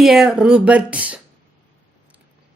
தூய ரூபர்ட்.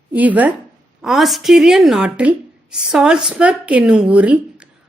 இவர் ஆஸ்திரியன் நாட்டில் சால்ஸ்பர்க் என்னும் ஊரில்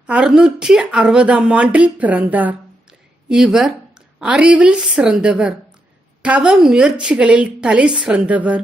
அறுநூற்றி அறுபதாம் ஆண்டில் பிறந்தார். இவர் அறிவில் சிறந்தவர் தவ முயற்சிகளில் தலை சிறந்தவர்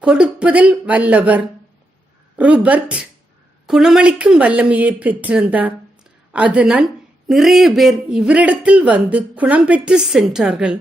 கொடுப்பதில் வல்லவர். ரூபர்ட் குணமளிக்கும் வல்லமையை பெற்றிருந்தார். அதனால் நிறைய பேர் இவரிடத்தில் வந்து குணம் பெற்று சென்றார்கள்.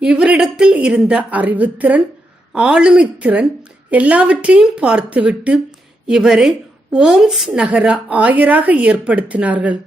இவரிடத்தில் இருந்த அறிவுத்திறன் ஆளுமைத்திறன் எல்லாவற்றையும் பார்த்துவிட்டு இவரை ஓம்ஸ் நகர ஆயராக ஏற்படுத்தினார்கள்.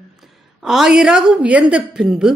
ஆயராக உயர்ந்த பின்பு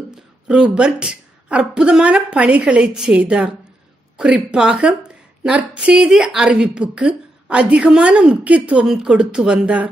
ரூபர்ட் அற்புதமான பணிகளை செய்தார். குறிப்பாக நற்செய்தி அறிவிப்புக்கு அதிகமான முக்கியத்துவம் கொடுத்து வந்தார்.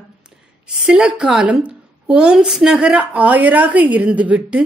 சில காலம் ஓம்ஸ் நகர ஆயராக இருந்துவிட்டு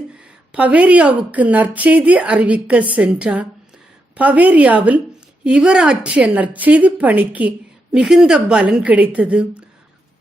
பவேரியாவுக்கு நற்செய்தி அறிவிக்க சென்றார். பவேரியாவில் இவர் ஆற்றிய நற்செய்தி பணிக்கு மிகுந்த பலன் கிடைத்தது.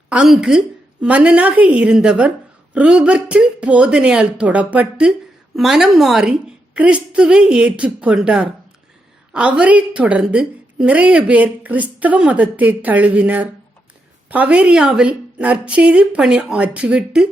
அங்கு மன்னனாக இருந்தவர் ரூபர்ட்டின் போதனையால் தொடப்பட்டு மனம் மாறி கிறிஸ்துவை ஏற்றுக்கொண்டார். அவரைத் தொடர்ந்து நிறைய பேர் கிறிஸ்தவ மதத்தை தழுவினர். பவேரியாவில் நற்செய்தி பணி ஆற்றிவிட்டு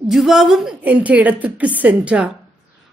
ஜுவாவும் என்ற இடத்திற்கு சென்றார்.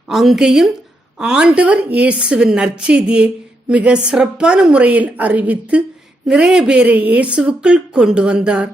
அங்கேயும் ஆண்டவர் இயேசுவின் நற்செய்தியை மிக சிறப்பான முறையில் அறிவித்து நிறைய பேரை இயேசுவுக்குள் கொண்டு வந்தார்.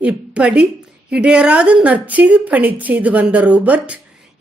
இப்படி இடையராது நற்செய்தி பணி செய்து வந்த ரோபர்ட்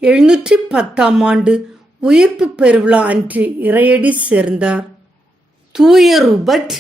எழுநூற்றி பத்தாம் ஆண்டு உயிர்ப்பு பெருவிழா அன்று இறையடி சேர்ந்தார். தூய ரூபர்ட்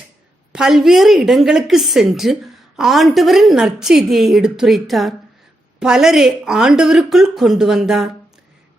பல்வேறு இடங்களுக்கு சென்று ஆண்டவரின் நற்செய்தியை எடுத்துரைத்தார். பலரை ஆண்டவருக்குள் கொண்டு வந்தார்.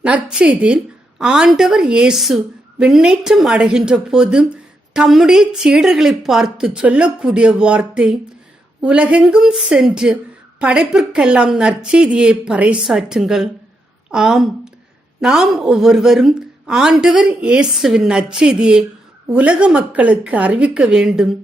நற்செய்தியில் ஆண்டவர் இயேசு விண்ணேற்றம் அடைகின்ற போது தம்முடைய சீடர்களை பார்த்து சொல்லக்கூடிய வார்த்தை உலகெங்கும் சென்று படைப்பிற்கெல்லாம் நற்செய்தியை பறைசாற்றுங்கள். ஆம் நாம் ஒவ்வொருவரும் ஆண்டவர் இயேசுவின் நற்செய்தியை உலக மக்களுக்கு அறிவிக்க வேண்டும்.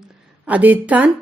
அதைத்தான்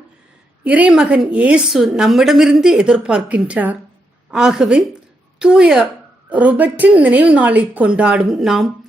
இறைமகன் இயேசு நம்மிடமிருந்து எதிர்பார்க்கின்றார். ஆகவே தூய ருபர்ட்டின் நினைவு நாளை கொண்டாடும் நாம்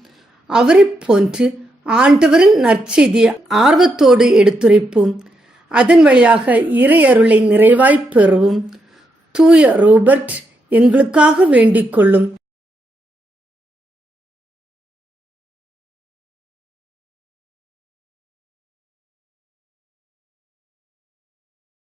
அவரைப் போன்று ஆண்டவரின் நற்செய்தியை ஆர்வத்தோடு எடுத்துரைப்போம். அதன் வழியாக இறை அருளை நிறைவாய்ப் பெறுவோம். தூய ரோபர்ட் எங்களுக்காக வேண்டிக் கொள்ளும்.